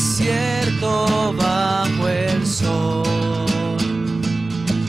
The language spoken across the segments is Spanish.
Desierto bajo el sol.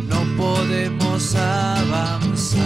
No podemos avanzar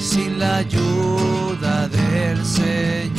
sin la ayuda del Señor.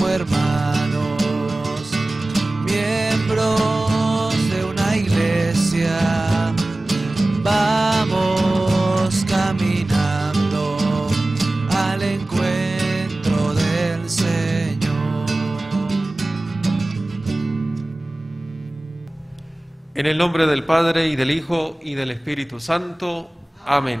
En el nombre del Padre y del Hijo y del Espíritu Santo. Amén.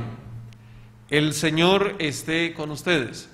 El Señor esté con ustedes.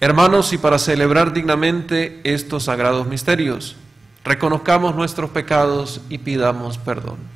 Hermanos, y para celebrar dignamente estos sagrados misterios, reconozcamos nuestros pecados y pidamos perdón.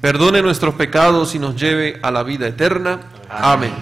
perdone nuestros pecados y nos lleve a la vida eterna. Amén.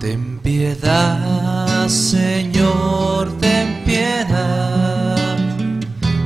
Ten piedad, Señor, ten piedad.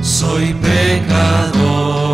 Soy pecador,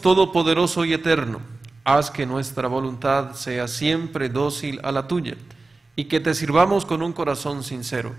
Todopoderoso y Eterno, haz que nuestra voluntad sea siempre dócil a la tuya y que te sirvamos con un corazón sincero.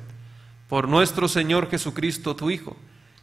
Por nuestro Señor Jesucristo, tu Hijo,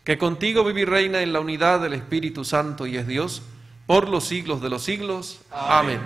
que contigo vive y reina en la unidad del Espíritu Santo y es Dios, por los siglos de los siglos. Amén.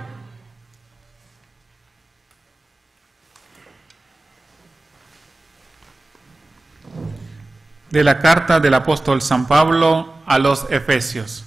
de la carta del apóstol San Pablo a los Efesios.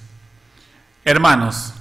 Hermanos,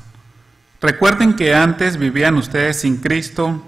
recuerden que antes vivían ustedes sin Cristo,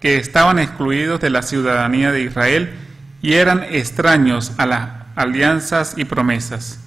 que estaban excluidos de la ciudadanía de Israel y eran extraños a las alianzas y promesas,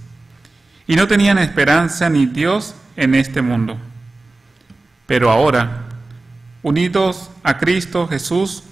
y no tenían esperanza ni Dios en este mundo. Pero ahora, unidos a Cristo Jesús,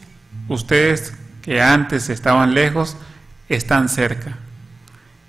ustedes que antes estaban lejos, están cerca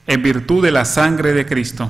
en virtud de la sangre de Cristo,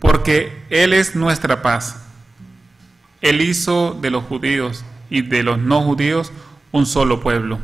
porque Él es nuestra paz. Él hizo de los judíos y de los no judíos un solo pueblo.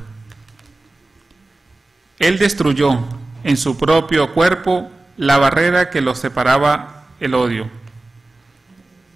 Él destruyó en su propio cuerpo la barrera que los separaba el odio.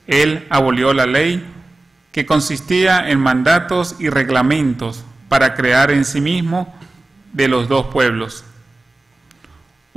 Él abolió la ley que consistía en mandatos y reglamentos para crear en sí mismo de los dos pueblos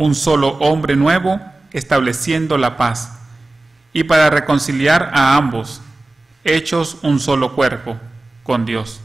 un solo hombre nuevo estableciendo la paz y para reconciliar a ambos, hechos un solo cuerpo con Dios.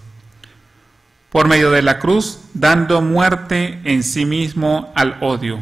Por medio de la cruz, dando muerte en sí mismo al odio.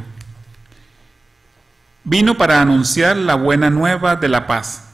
Vino para anunciar la buena nueva de la paz,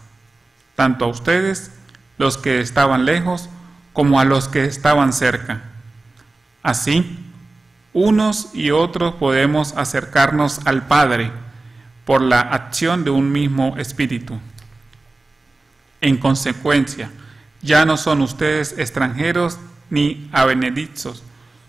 tanto a ustedes, los que estaban lejos, como a los que estaban cerca. Así, unos y otros podemos acercarnos al Padre por la acción de un mismo espíritu. En consecuencia, ya no son ustedes extranjeros ni abenedizos,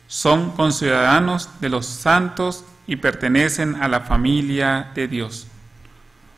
son conciudadanos de los santos y pertenecen a la familia de Dios,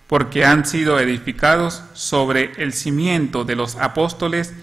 porque han sido edificados sobre el cimiento de los apóstoles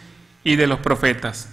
y de los profetas,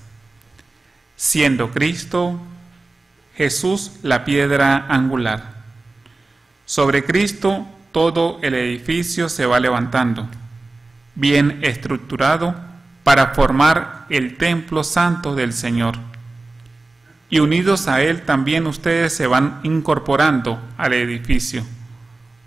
siendo Cristo Jesús la piedra angular. Sobre Cristo todo el edificio se va levantando, bien estructurado para formar el templo santo del Señor. Y unidos a Él también ustedes se van incorporando al edificio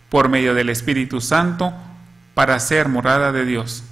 por medio del Espíritu Santo para ser morada de Dios.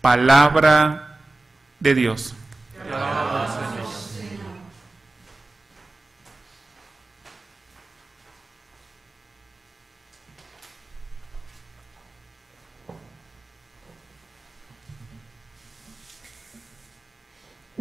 Palabra de Dios.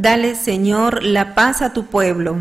Dale, Señor, la paz a tu pueblo.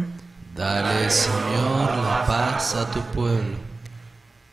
Dale, Señor, la paz a tu pueblo.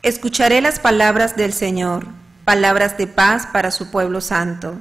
Escucharé las palabras del Señor, palabras de paz para su pueblo santo.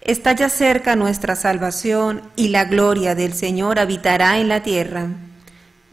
Está ya cerca nuestra salvación y la gloria del Señor habitará en la tierra.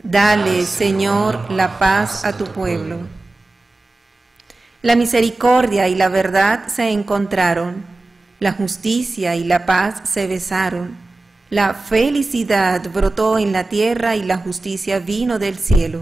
Dale, Señor, la paz a tu pueblo. La misericordia y la verdad se encontraron, la justicia y la paz se besaron. La felicidad brotó en la tierra y la justicia vino del cielo.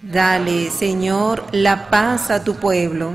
Dale, Señor, la paz a tu pueblo.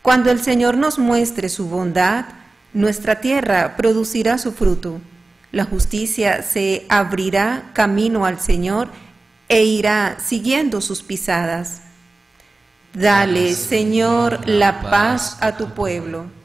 Cuando el Señor nos muestre su bondad, nuestra tierra producirá su fruto. La justicia se abrirá camino al Señor e irá siguiendo sus pisadas. Dale, Señor, la paz a tu pueblo.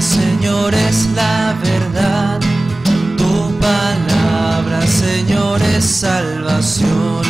Señor, es la verdad. Tu palabra, Señor, es salvación.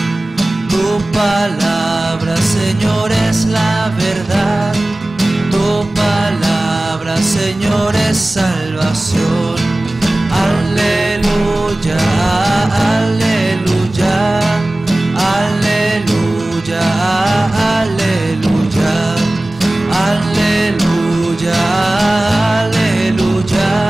Tu palabra, Señor, es la verdad. Tu palabra, Señor, es salvación. Aleluya, aleluya,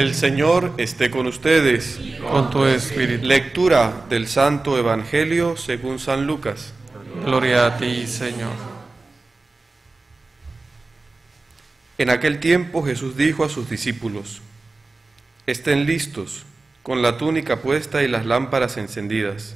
El Señor esté con ustedes. Con tu espíritu. Lectura del Santo Evangelio según San Lucas. Gloria a ti, Señor. En aquel tiempo Jesús dijo a sus discípulos, estén listos, con la túnica puesta y las lámparas encendidas.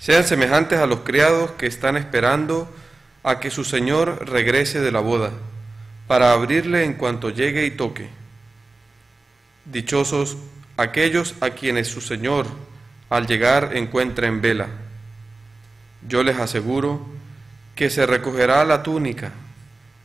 Sean semejantes a los criados que están esperando a que su Señor regrese de la boda, para abrirle en cuanto llegue y toque. Dichosos aquellos a quienes su Señor al llegar encuentre en vela. Yo les aseguro que se recogerá la túnica,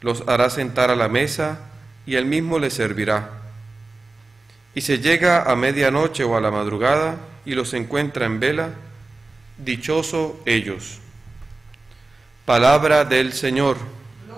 los hará sentar a la mesa y él mismo les servirá. Y se llega a medianoche o a la madrugada y los encuentra en vela, dichoso ellos. Palabra del Señor.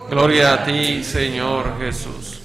Gloria a ti, Señor Jesús.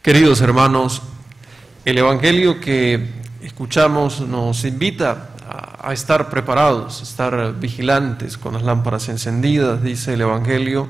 Queridos hermanos, el Evangelio que escuchamos nos invita a, estar preparados, a estar vigilantes con las lámparas encendidas, dice el Evangelio,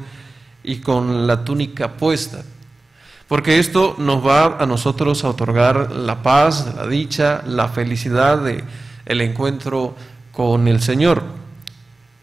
y con la túnica puesta. Porque esto nos va a nosotros a otorgar la paz, la dicha, la felicidad de el encuentro con el Señor.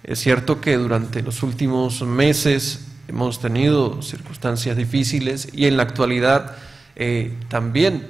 Es cierto que durante los últimos meses hemos tenido circunstancias difíciles y en la actualidad eh, también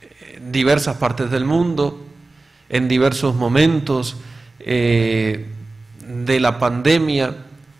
eh, diversas partes del mundo, en diversos momentos eh, de la pandemia,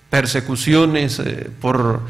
persecuciones por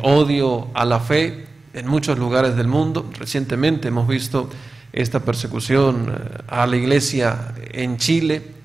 odio a la fe en muchos lugares del mundo. Recientemente hemos visto esta persecución a la iglesia en Chile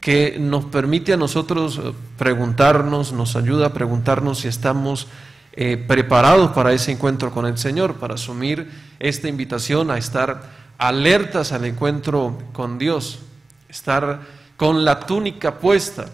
que nos permite a nosotros eh, preguntarnos, nos ayuda a preguntarnos si estamos eh, preparados para ese encuentro con el Señor, para asumir esta invitación a estar alertas al encuentro con Dios, estar con la túnica puesta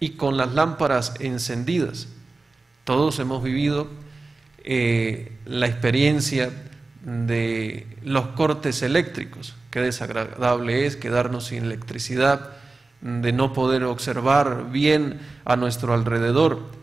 y con las lámparas encendidas. Todos hemos vivido eh, la experiencia de los cortes eléctricos. Qué desagradable es quedarnos sin electricidad de no poder observar bien a nuestro alrededor.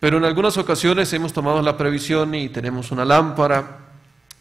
Pero en algunas ocasiones hemos tomado la previsión y tenemos una lámpara,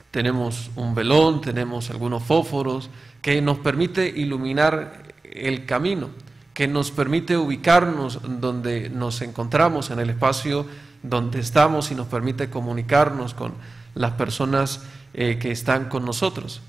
tenemos un velón, tenemos algunos fósforos que nos permite iluminar el camino, que nos permite ubicarnos donde nos encontramos en el espacio donde estamos y nos permite comunicarnos con las personas eh, que están con nosotros,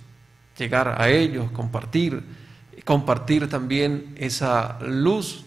llegar a ellos, compartir, compartir también esa luz.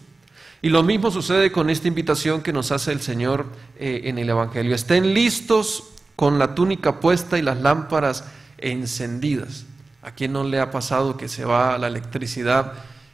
Y lo mismo sucede con esta invitación que nos hace el Señor eh, en el Evangelio. Estén listos con la túnica puesta y las lámparas encendidas. ¿A quién no le ha pasado que se va la electricidad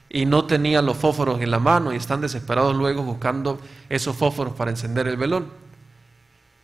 y no tenía los fósforos en la mano y están desesperados luego buscando esos fósforos para encender el velón?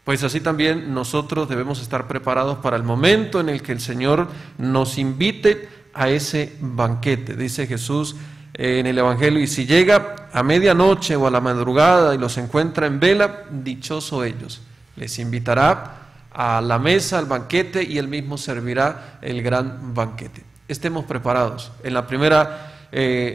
Pues así también nosotros debemos estar preparados para el momento en el que el Señor nos invite a ese banquete, dice Jesús en el Evangelio, y si llega a medianoche o a la madrugada y los encuentra en vela, dichoso ellos. Les invitará a la mesa, al banquete, y él mismo servirá el gran banquete. Estemos preparados. En la primera eh,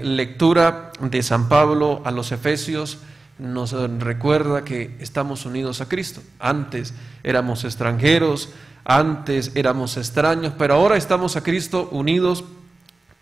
lectura de San Pablo a los Efesios, nos recuerda que estamos unidos a Cristo. Antes éramos extranjeros, antes éramos extraños, pero ahora estamos a Cristo unidos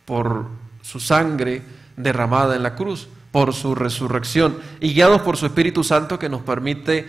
por su sangre derramada en la cruz, por su resurrección y guiados por su Espíritu Santo que nos permite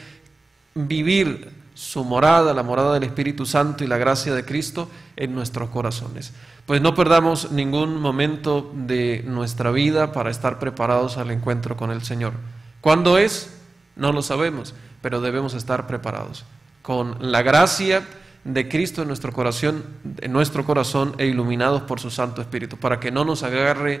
vivir su morada, la morada del Espíritu Santo y la gracia de Cristo en nuestros corazones. Pues no perdamos ningún momento de nuestra vida para estar preparados al encuentro con el Señor. ¿Cuándo es? No lo sabemos, pero debemos estar preparados con la gracia de Cristo en nuestro corazón, en nuestro corazón e iluminados por su Santo Espíritu, para que no nos agarre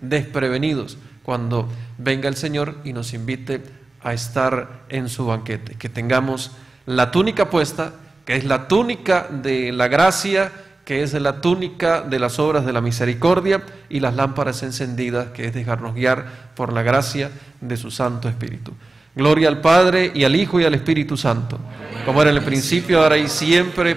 desprevenidos cuando venga el Señor y nos invite a estar en su banquete, que tengamos la túnica puesta, que es la túnica de la gracia, que es la túnica de las obras de la misericordia, y las lámparas encendidas, que es dejarnos guiar por la gracia de su Santo Espíritu. Gloria al Padre y al Hijo y al Espíritu Santo como era en el principio, ahora y siempre,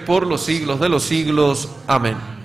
por los siglos de los siglos. Amén.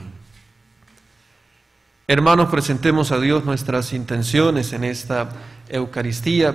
Hermanos, presentemos a Dios nuestras intenciones en esta Eucaristía.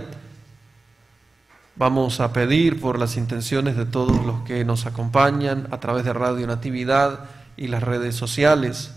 Vamos a pedir por las intenciones de todos los que nos acompañan a través de Radio Natividad y las redes sociales,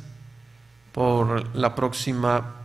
por la próxima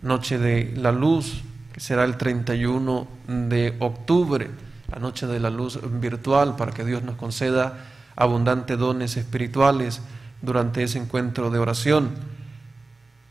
Noche de la Luz, que será el 31 de octubre la noche de la luz virtual, para que Dios nos conceda abundantes dones espirituales durante ese encuentro de oración.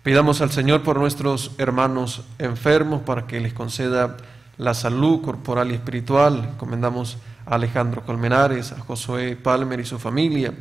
Pidamos al Señor por nuestros hermanos enfermos para que les conceda la salud corporal y espiritual. Encomendamos a Alejandro Colmenares, a Josué Palmer y su familia,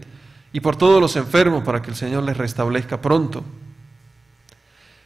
y por todos los enfermos para que el Señor les restablezca pronto.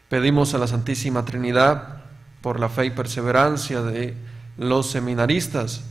Pedimos a la Santísima Trinidad por la fe y perseverancia de los seminaristas,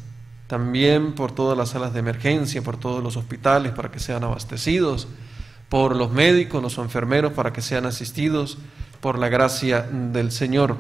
también por todas las salas de emergencia, por todos los hospitales para que sean abastecidos, por los médicos, los enfermeros para que sean asistidos por la gracia del Señor.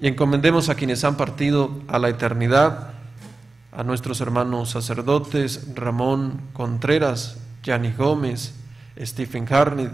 Y encomendemos a quienes han partido a la eternidad, a nuestros hermanos sacerdotes Ramón Contreras, Janis Gómez, Stephen Harned,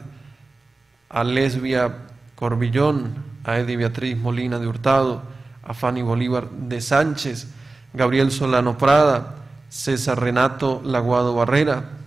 a Lesbia Corbillón, a Eddie Beatriz Molina de Hurtado, a Fanny Bolívar de Sánchez, Gabriel Solano Prada, César Renato Laguado Barrera,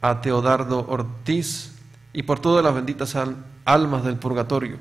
a Teodardo Ortiz y por todas las benditas almas del purgatorio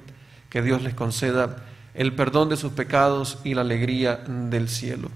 Que Dios les conceda el perdón de sus pecados y la alegría del cielo.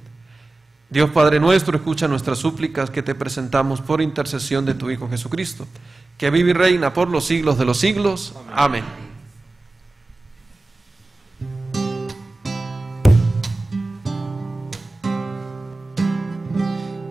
Dios Padre nuestro, escucha nuestras súplicas que te presentamos por intercesión de tu Hijo Jesucristo, que vive y reina por los siglos de los siglos. Amén.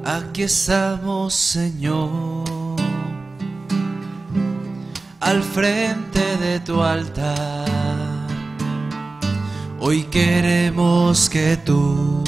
Aquí estamos, Señor, al frente de tu altar. Hoy queremos que tú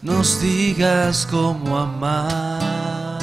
nos digas cómo amar,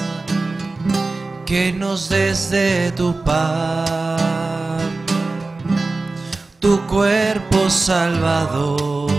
que nos des de tu paz, tu cuerpo salvador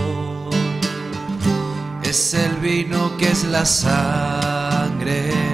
es el vino que es la sangre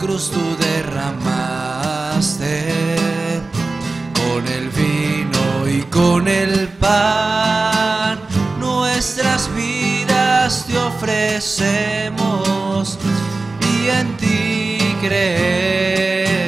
cruz tú derramaste con el vino y con el pan. Nuestras vidas te ofrecemos y en ti creemos.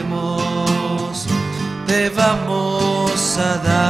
Te vamos a dar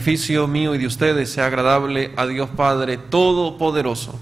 sacrificio mío y de ustedes sea agradable a Dios Padre Todopoderoso.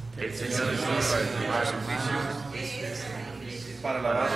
Para la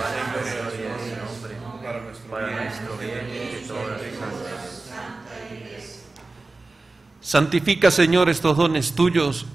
Santifica, Señor, estos dones tuyos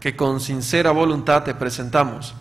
que con sincera voluntad te presentamos,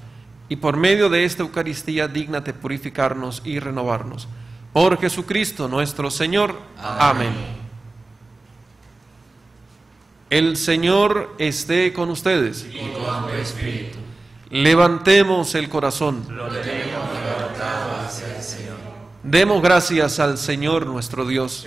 y por medio de esta Eucaristía dígnate purificarnos y renovarnos. Por Jesucristo nuestro Señor. Amén. El Señor esté con ustedes. Levantemos el corazón. Demos gracias al Señor nuestro Dios.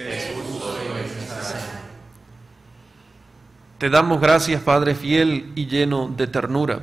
Te damos gracias, Padre fiel y lleno de ternura,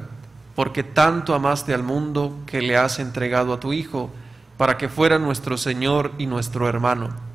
porque tanto amaste al mundo que le has entregado a tu Hijo, para que fuera nuestro Señor y nuestro hermano.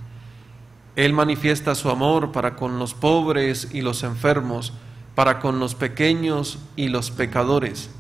Él manifiesta su amor para con los pobres y los enfermos, para con los pequeños y los pecadores.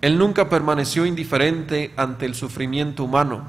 Él nunca permaneció indiferente ante el sufrimiento humano.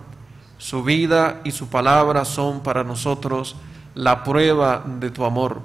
Su vida y su palabra son para nosotros la prueba de tu amor.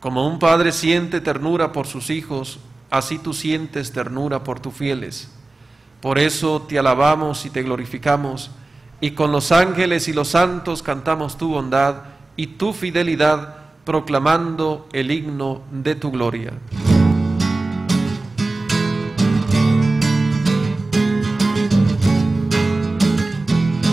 Como un padre siente ternura por sus hijos, así tú sientes ternura por tus fieles. Por eso te alabamos y te glorificamos, y con los ángeles y los santos cantamos tu bondad y tu fidelidad, proclamando el himno de tu gloria.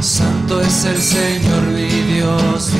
Santo es el Señor mi Dios,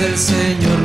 el Señor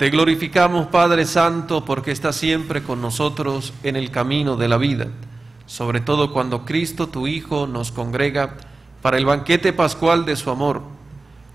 Te glorificamos, Padre Santo, porque estás siempre con nosotros en el camino de la vida, sobre todo cuando Cristo, tu Hijo, nos congrega para el banquete pascual de su amor,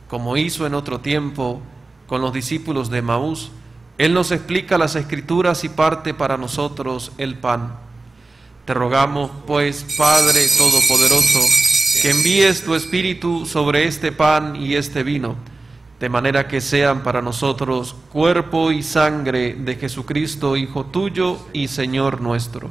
como hizo en otro tiempo con los discípulos de Maús. Él nos explica las escrituras y parte para nosotros el pan. Te rogamos, pues, Padre Todopoderoso, que envíes tu Espíritu sobre este pan y este vino de manera que sean para nosotros cuerpo y sangre de Jesucristo, Hijo tuyo y Señor nuestro.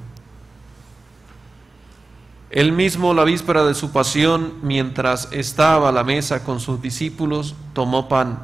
Él mismo la víspera de su pasión, mientras estaba a la mesa con sus discípulos, tomó pan,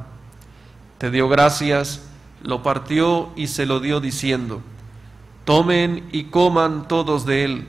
te dio gracias, lo partió y se lo dio diciendo, tomen y coman todos de él,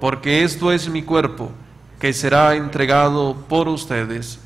porque esto es mi cuerpo, que será entregado por ustedes.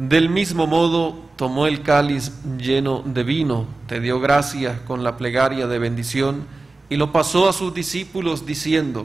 Del mismo modo tomó el cáliz lleno de vino, te dio gracias con la plegaria de bendición y lo pasó a sus discípulos diciendo,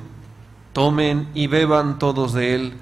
tomen y beban todos de él,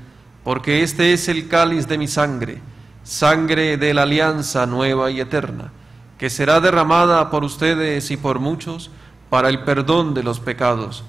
porque este es el cáliz de mi sangre, sangre de la alianza nueva y eterna, que será derramada por ustedes y por muchos para el perdón de los pecados.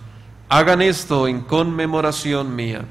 Hagan esto en conmemoración mía.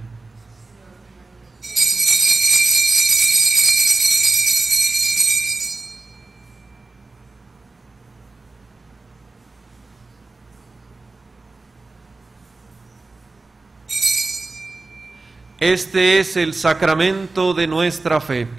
Este es el sacramento de nuestra fe.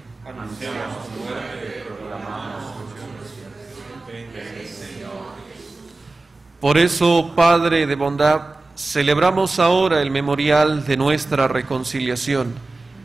Por eso, Padre de bondad, celebramos ahora el memorial de nuestra reconciliación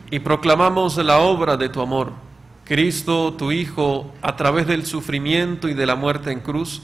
y proclamamos la obra de tu amor. Cristo, tu Hijo, a través del sufrimiento y de la muerte en cruz,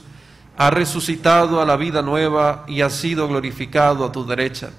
ha resucitado a la vida nueva y ha sido glorificado a tu derecha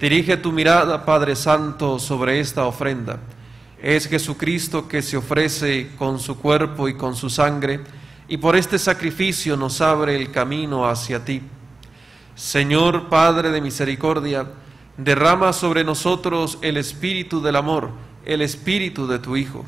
Dirige tu mirada, Padre Santo, sobre esta ofrenda. Es Jesucristo que se ofrece con su cuerpo y con su sangre, y por este sacrificio nos abre el camino hacia ti. Señor Padre de misericordia, derrama sobre nosotros el espíritu del amor, el espíritu de tu Hijo.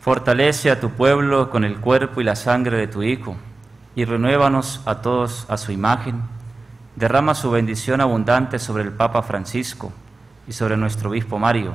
Fortalece a tu pueblo con el cuerpo y la sangre de tu Hijo, y renuévanos a todos a su imagen derrama su bendición abundante sobre el Papa Francisco y sobre nuestro obispo Mario,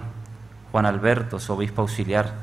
Juan Alberto, su obispo auxiliar.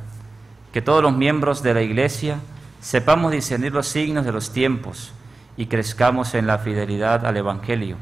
Que todos los miembros de la Iglesia sepamos discernir los signos de los tiempos y crezcamos en la fidelidad al Evangelio.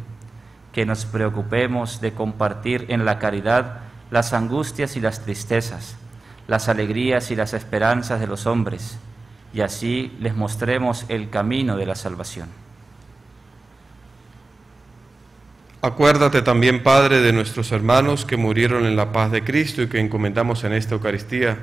Que nos preocupemos de compartir en la caridad las angustias y las tristezas, las alegrías y las esperanzas de los hombres, y así les mostremos el camino de la salvación. Acuérdate también, Padre, de nuestros hermanos que murieron en la paz de Cristo y que encomendamos en esta Eucaristía,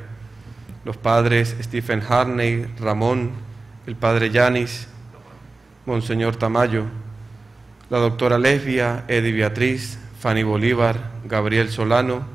los padres Stephen Harney, Ramón, el padre Yanis, Monseñor Tamayo, la doctora Lesbia, Edi Beatriz, Fanny Bolívar, Gabriel Solano,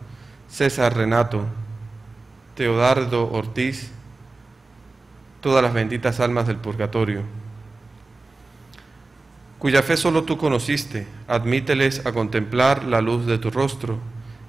César Renato, Teodardo Ortiz, todas las benditas almas del purgatorio cuya fe solo tú conociste, admíteles a contemplar la luz de tu rostro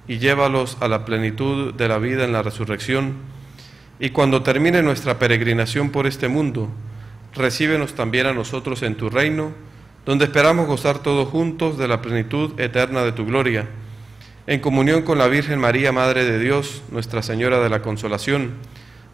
y llévalos a la plenitud de la vida en la resurrección. Y cuando termine nuestra peregrinación por este mundo, recíbenos también a nosotros en tu reino, donde esperamos gozar todos juntos de la plenitud eterna de tu gloria, en comunión con la Virgen María, Madre de Dios, Nuestra Señora de la Consolación,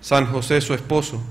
San José su esposo,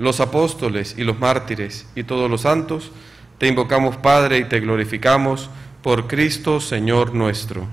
los apóstoles y los mártires y todos los santos, te invocamos, Padre, y te glorificamos por Cristo, Señor nuestro.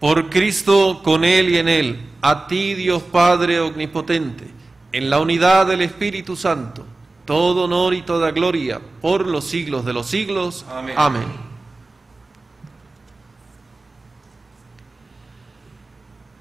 Por Cristo, con Él y en Él, a ti, Dios Padre Omnipotente, en la unidad del Espíritu Santo, todo honor y toda gloria por los siglos de los siglos. Amén. Amén.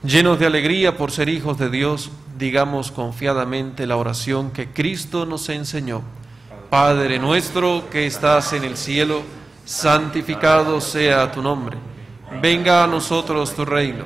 Llenos de alegría por ser hijos de Dios, digamos confiadamente la oración que Cristo nos enseñó. Padre nuestro que estás en el cielo, santificado sea tu nombre. Venga a nosotros tu reino.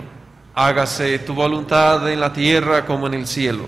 Hágase tu voluntad en la tierra como en el cielo.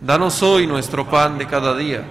Danos hoy nuestro pan de cada día.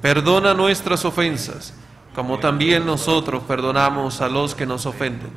Perdona nuestras ofensas, como también nosotros perdonamos a los que nos ofenden.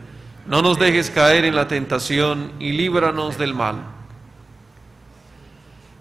No nos dejes caer en la tentación y líbranos del mal.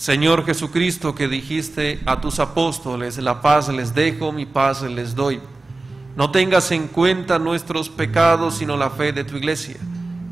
Señor Jesucristo, que dijiste a tus apóstoles, la paz les dejo, mi paz les doy. No tengas en cuenta nuestros pecados, sino la fe de tu iglesia.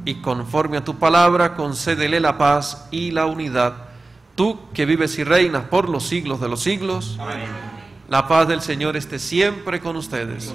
Y conforme a tu palabra, concédele la paz y la unidad. Tú que vives y reinas por los siglos de los siglos. La paz del Señor esté siempre con ustedes.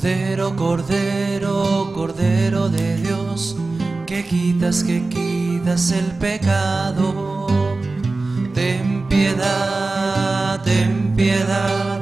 Cordero, Cordero, Cordero de Dios, que quitas, que quitas el pecado. Ten piedad, ten piedad,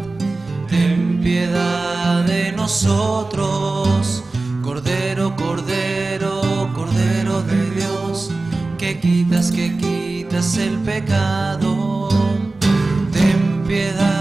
ten piedad de nosotros. Cordero, Cordero, Cordero de Dios, que quitas, que quitas el pecado. Ten piedad,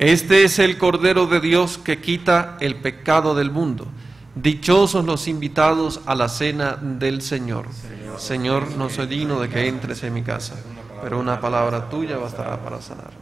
Este es el Cordero de Dios que quita el pecado del mundo. Dichosos los invitados a la cena del Señor. Señor, no soy digno de que entres en mi casa, pero una palabra tuya bastará para sanarme.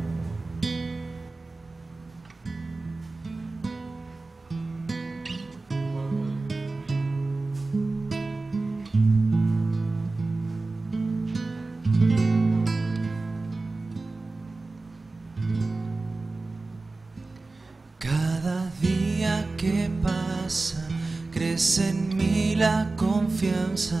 Crece en mí la confianza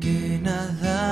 que nada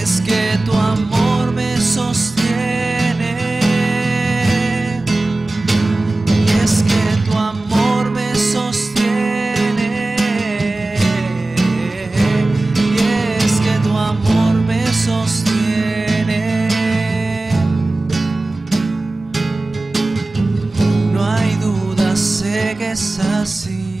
es así.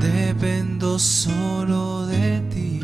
Dependo solo de ti.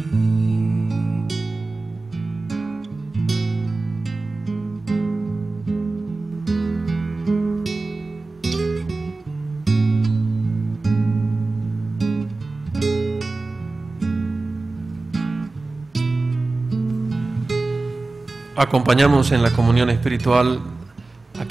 Acompañamos en la comunión espiritual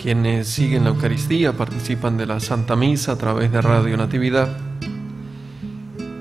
quienes siguen la Eucaristía, participan de la Santa Misa a través de Radio Natividad.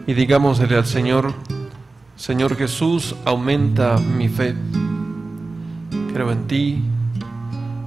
Y digámosle al Señor, Señor Jesús, aumenta mi fe. Creo en ti,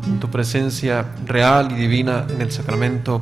en tu presencia real y divina en el sacramento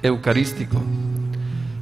eucarístico.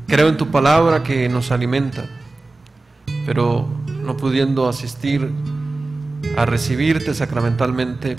Creo en tu palabra que nos alimenta, pero no pudiendo asistir a recibirte sacramentalmente,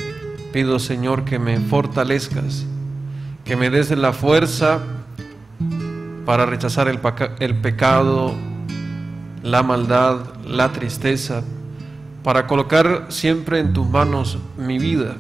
pido Señor que me fortalezcas, que me des la fuerza para rechazar el, pecado, la maldad, la tristeza, para colocar siempre en tus manos mi vida,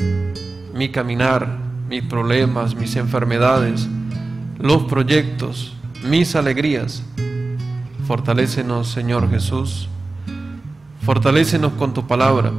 mi caminar, mis problemas, mis enfermedades, los proyectos, mis alegrías. Fortalécenos, Señor Jesús. Fortalécenos con tu palabra.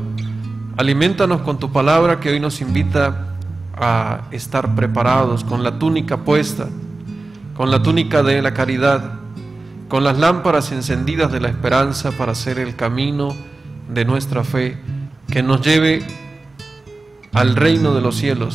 Alimentanos con tu palabra que hoy nos invita a estar preparados con la túnica puesta, con la túnica de la caridad, con las lámparas encendidas de la esperanza para hacer el camino de nuestra fe que nos lleve al reino de los cielos,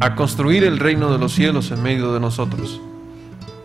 a construir el reino de los cielos en medio de nosotros.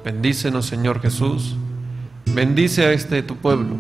Bendícenos, Señor Jesús. Bendice a este tu pueblo.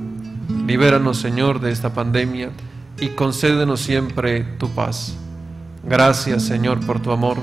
Libéranos, Señor, de esta pandemia y concédenos siempre tu paz. Gracias, Señor, por tu amor.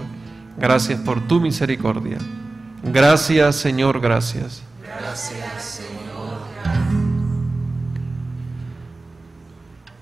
Gracias por tu misericordia. Gracias, Señor, gracias.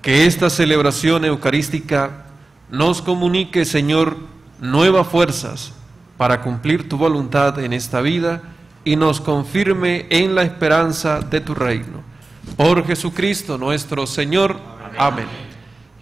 Que esta celebración eucarística nos comunique, Señor, nuevas fuerzas para cumplir tu voluntad en esta vida y nos confirme en la esperanza de tu reino. Por Jesucristo nuestro Señor. Amén.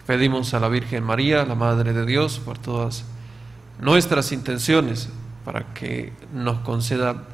Pedimos a la Virgen María, la Madre de Dios, por todas nuestras intenciones, para que nos conceda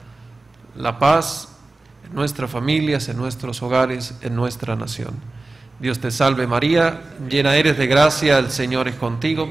la paz en nuestras familias, en nuestros hogares, en nuestra nación. Dios te salve María, llena eres de gracia, el Señor es contigo.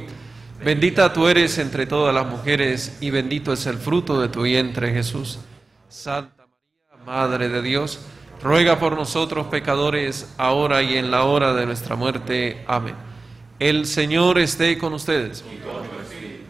Bendita tú eres entre todas las mujeres y bendito es el fruto de tu vientre Jesús. Santa María, Madre de Dios, ruega por nosotros pecadores, ahora y en la hora de nuestra muerte. Amén. El Señor esté con ustedes.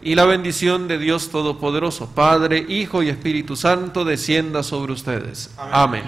Y la bendición de Dios Todopoderoso, Padre, Hijo y Espíritu Santo, descienda sobre ustedes. Amén.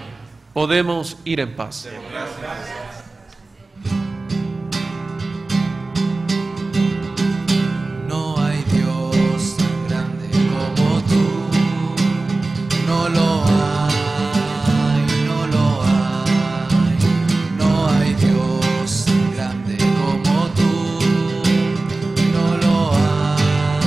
Podemos ir en paz.